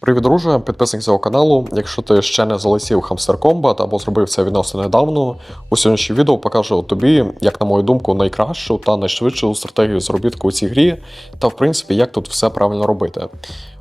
Привіт, друже, підписник цього каналу. Якщо ти ще не залетів Hamster Combat або зробив це відносно недавно, у сьогоднішньому відео покажу тобі, як, на мою думку, найкращу та найшвидшу стратегію заробітку у цій грі, та в принципі, як тут все правильно робити.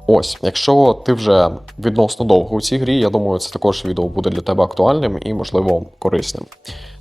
Ось, якщо ти вже відносно довго у цій грі, я думаю, це також відео буде для тебе актуальним і, можливо, корисним.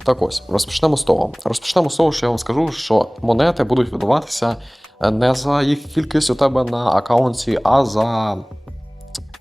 Так ось, розпочнемо з того. Розпочнемо з того, що я вам скажу, що монети будуть видаватися не за їх кількість у тебе на аккаунті, а за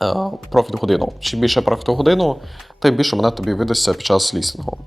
е, профіт годину. Чим більше профіту годину, тим більше мене тобі видасться під час лістингу.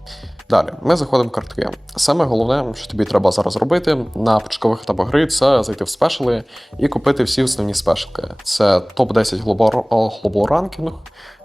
Далі, ми заходимо в картки. Саме головне, що тобі треба зараз робити на початкових етапах гри, це зайти в спешли і купити всі основні спешалки. Це топ-10 глобал, глобал ранкінг,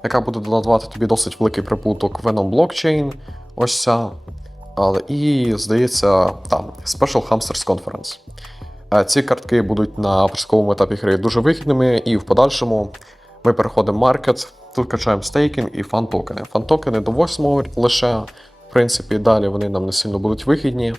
яка буде додавати тобі досить великий прибуток Venom Blockchain. Ось ця. І, здається, там Special Hamsters Conference. Е, Ці картки будуть на початковому етапі гри дуже вигідними, і в подальшому ми переходимо маркет, тут качаємо стейкінг і фан-токени. Фан-токени до 8 лише, в принципі, далі вони нам не сильно будуть вигідні.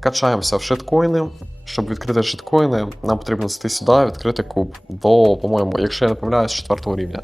Качаємося в шиткоїни. Щоб відкрити шиткоїни, нам потрібно зайти сюди, відкрити куб до, по-моєму, якщо я не помиляюсь, 4 рівня.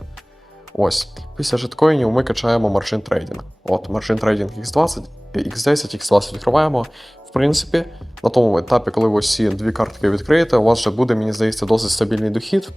Ось. Після житкоїнів ми качаємо маршин трейдинг. От, маршин трейдинг X20, X10, X20 відкриваємо. В принципі, на тому етапі, коли ви всі дві картки відкриєте, у вас вже буде, мені здається, досить стабільний дохід.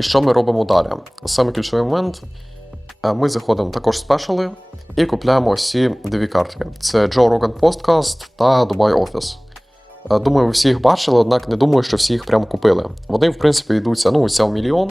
І що ми робимо далі? Саме ключовий момент. е, Ми заходимо також в спешали і купляємо всі дві картки: це Joe Rogan Podcast та Dubai Office. Е, Думаю, ви всі їх бачили, однак не думаю, що всі їх прямо купили. Вони, в принципі, йдуться, ну, ця в мільйон,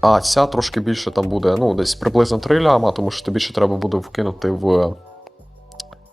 а ця трошки більше там буде, ну, десь приблизно 3 ляма, тому що тобі ще треба буде вкинути в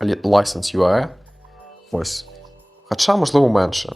License UAE. Ось. Хоча, можливо, менше.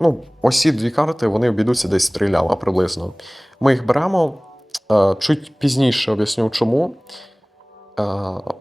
Ну, ось ці дві карти вони обійдуться десь 3 ляма приблизно. Ми їх беремо. е, Чуть пізніше об'ясню чому. Е,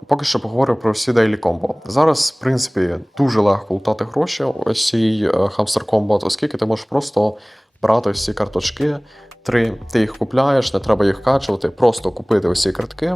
Поки що поговорю про всі Daily Combo. Зараз, в принципі, дуже легко лутати гроші ось цій е, Hamster Combat, оскільки ти можеш просто брати ось карточки, три, ти їх купляєш, не треба їх качувати, просто купити ось картки,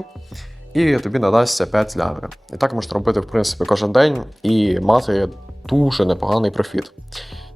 і тобі надасться 5 лямів. І так можна робити, в принципі, кожен день і мати дуже непоганий профіт.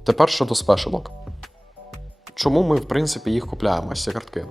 Тепер щодо спешалок. Чому ми, в принципі, їх купляємо ці картки?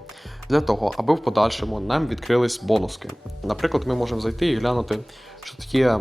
Для того, аби в подальшому нам відкрились бонуски. Наприклад, ми можемо зайти і глянути, що такі е,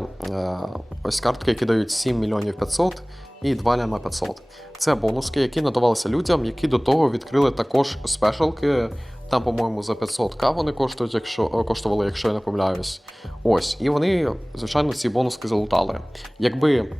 ось картки, які дають 7 мільйонів 500 і 2 ляма 500. Це бонуски, які надавалися людям, які до того відкрили також спешалки. Там, по-моєму, за 500к вони коштують, якщо е, коштували, якщо я не помиляюсь. Ось, і вони, звичайно, ці бонуски залутали. Якби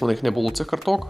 у них не було цих карток,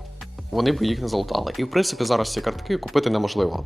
вони б їх не залутали. І в принципі зараз ці картки купити неможливо.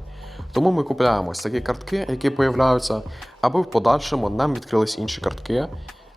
Тому ми купляємо ось такі картки, які появляються, аби в подальшому нам відкрились інші картки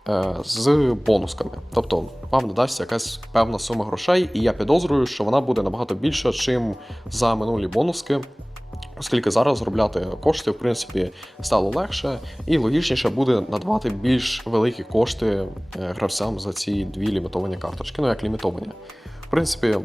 е, з бонусками. Тобто вам надасться якась певна сума грошей, і я підозрюю, що вона буде набагато більша, чим за минулі бонуски. Оскільки зараз заробляти кошти, в принципі, стало легше і логічніше буде надавати більш великі кошти е, гравцям за ці дві лімітовані карточки. Ну як лімітовані. В принципі,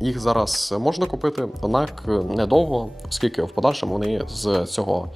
їх зараз можна купити, однак недовго, оскільки в подальшому вони з цього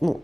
ну,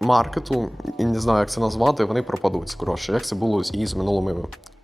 маркету, і не знаю, як це назвати, вони пропадуть. Коротше, як це було і з минулими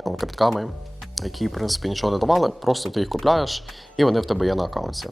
е, картками, які, в принципі, нічого не давали, просто ти їх купляєш, і вони в тебе є на аккаунті.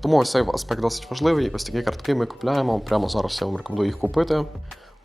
Тому ось цей аспект досить важливий. Ось такі картки ми купляємо. Прямо зараз я вам рекомендую їх купити.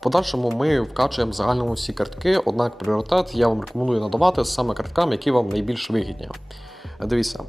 В подальшому ми вкачуємо загальному всі картки, однак пріоритет я вам рекомендую надавати саме карткам, які вам найбільш вигідні. Дивіться,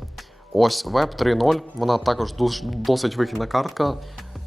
ось Web 3.0, вона також досить вигідна картка.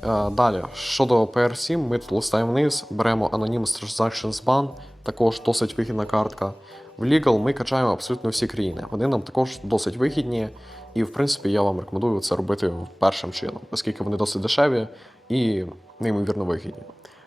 Е, Далі, щодо PR7, ми тут листаємо вниз, беремо Anonymous Transactions Ban, також досить вигідна картка. В Legal ми качаємо абсолютно всі країни. Вони нам також досить вигідні, і в принципі я вам рекомендую це робити першим чином, оскільки вони досить дешеві і неймовірно вигідні.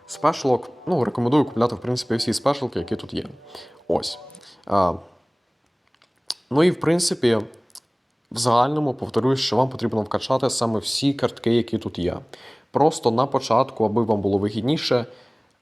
Спешалок, ну, рекомендую купляти, в принципі, всі спешалки, які тут є. Ось. А, ну і в принципі, в загальному повторюю, що вам потрібно вкачати саме всі картки, які тут є. Просто на початку, аби вам було вигідніше,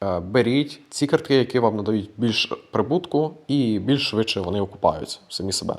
Е, беріть ці картки, які вам надають більш прибутку, і більш швидше вони окупаються самі себе.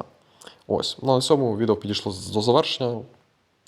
Ось, ну, на цьому відео підійшло до завершення.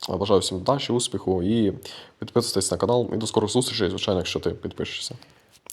Бажаю всім удачі, успіху і підписуйтесь на канал. І до скорих зустрічей, звичайно, якщо ти підпишешся.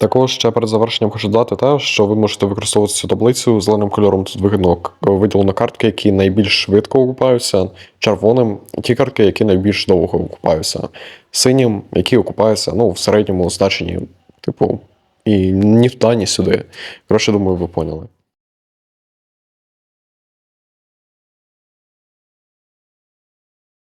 Також ще перед завершенням хочу додати те, що ви можете використовувати цю таблицю зеленим кольором. Тут вигідно виділено картки, які найбільш швидко окупаються, червоним ті картки, які найбільш довго окупаються, синім, які окупаються ну, в середньому значенні. Типу, і ні в та, ні сюди. Коротше, думаю, ви поняли.